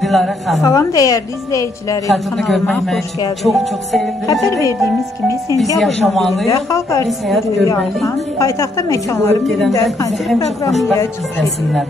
Dilara xanım. Salam dəyərli izləyicilərim, Xatırını görmək mənim üçün gəldiniz. çox çox sevindirici. Xəbər verdiyimiz kimi sentyabr yaşamalıyıq, ayında xalq artisti Altan ki, paytaxtda məkanların birində konsert proqramı ilə çıxış edir. izləsinlər.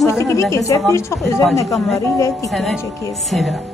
Musiqili gecə bir çox özəl məqamları ilə diqqət çəkir. Sevirəm.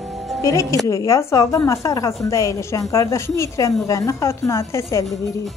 Belə ki, Rüya zalda masa arxasında əyləşən qardaşını itirən müğənni xatuna təsəlli verir.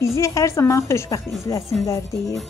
Bizi hər zaman xoşbəxt izləsinlər deyir.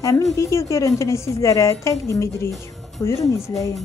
Həmin video görüntünü sizlərə təqdim edirik. Buyurun izləyin.